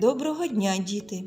Доброго дня, діти!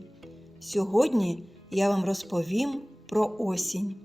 Сьогодні я вам розповім про осінь.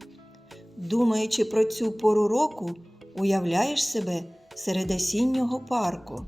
Думаючи про цю пору року, уявляєш себе серед осіннього парку.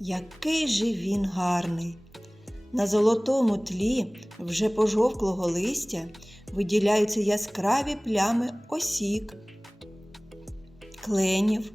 Який же він гарний! На золотому тлі вже пожовклого листя виділяються яскраві плями осік, кленів.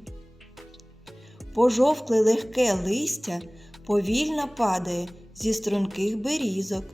Пожовкле легке листя повільно падає зі струнких берізок.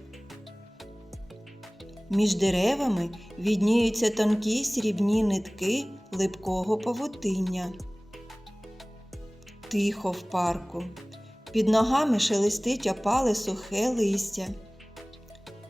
Між деревами відніються тонкі срібні нитки липкого павутиння. Тихо в парку. Під ногами шелестить опале сухе листя.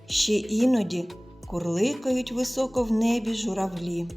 Ще іноді курликають високо в небі журавлі.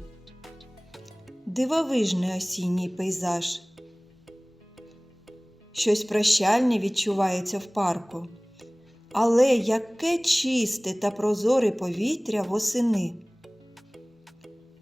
Дивовижний осінній пейзаж. Щось прощальне відчувається в парку. Але яке чисте та прозоре повітря восени.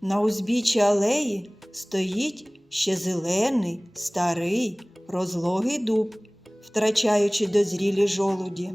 На узбіччі алеї стоїть ще зелений, старий, розлогий дуб, втрачаючи дозрілі жолуді.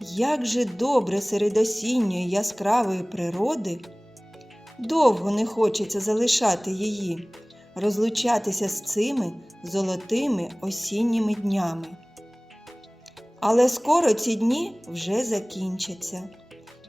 Як же добре серед осінньої яскравої природи, довго не хочеться залишати її, розлучатися з цими золотими осінніми днями. Але скоро ці дні вже закінчаться,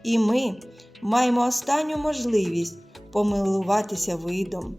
і ми маємо останню можливість помилуватися видом.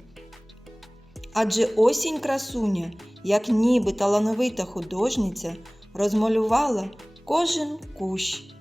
Адже осінь красуня, як ніби талановита художниця, розмалювала кожен кущ,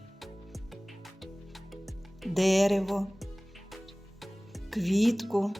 дерево, квітку.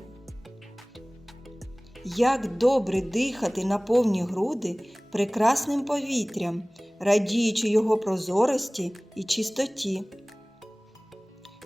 Як добре дихати на повні груди прекрасним повітрям, радіючи його прозорості і чистоті.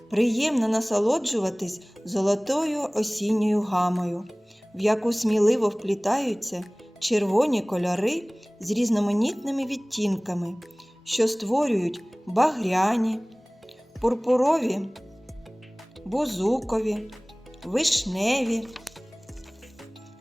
Приємно насолоджуватись золотою осінньою гамою, в яку сміливо вплітаються червоні кольори з різноманітними відтінками, що створюють багряні, пурпурові, бузукові, вишневі,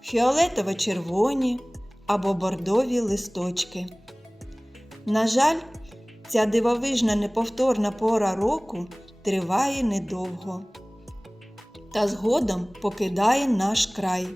фіолетово-червоні або бордові листочки. На жаль, ця дивовижна неповторна пора року триває недовго та згодом покидає наш край.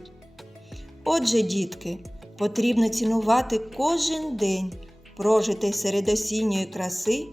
Отже, дітки, потрібно цінувати кожен день, прожитий серед осінньої краси,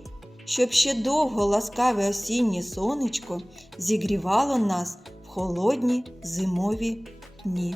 щоб ще довго ласкаве осіннє сонечко зігрівало нас в холодні зимові дні.